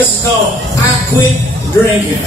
This is called I Quit Drinking.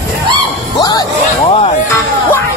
What? Why? Why?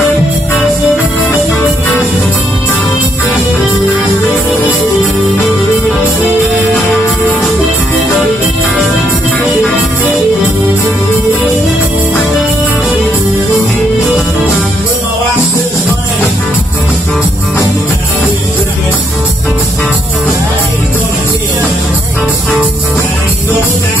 When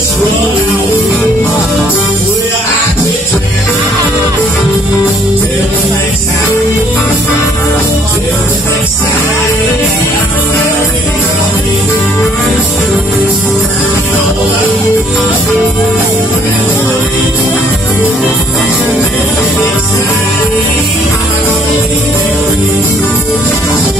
just run out. Well, I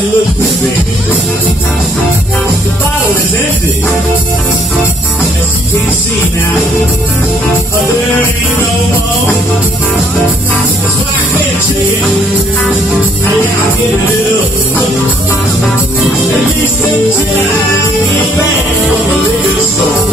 I said, look, baby, the bottle is empty. As you can see now, oh, there ain't no more. That's why I can't take it. And I'll give it up. At least until I get back from the liquor store.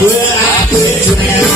Well, I quit drinking.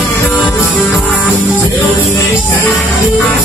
Till the next time.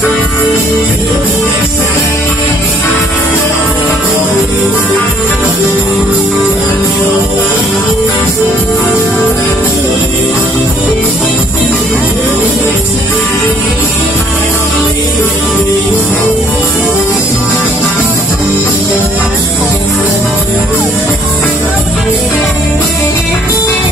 Till the next time. Oh,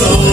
soul.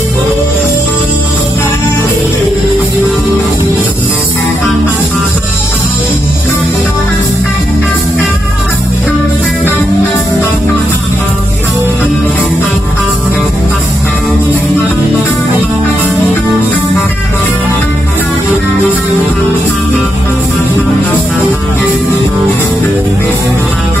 Come